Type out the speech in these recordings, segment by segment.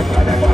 I'm gonna go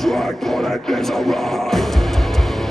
strength, but misery,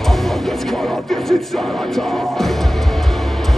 I'm from this color, this insanity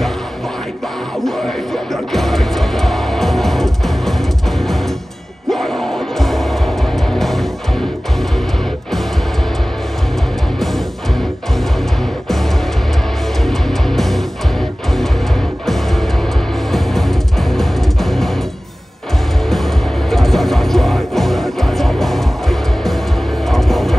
Not my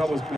that was.